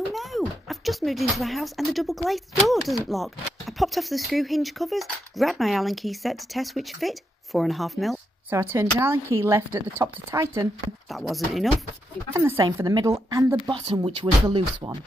Oh no, I've just moved into a house and the double glazed door doesn't lock. I popped off the screw hinge covers, grabbed my Allen key set to test which fit, four and a half mil. So I turned an Allen key left at the top to tighten, that wasn't enough. And the same for the middle and the bottom which was the loose one.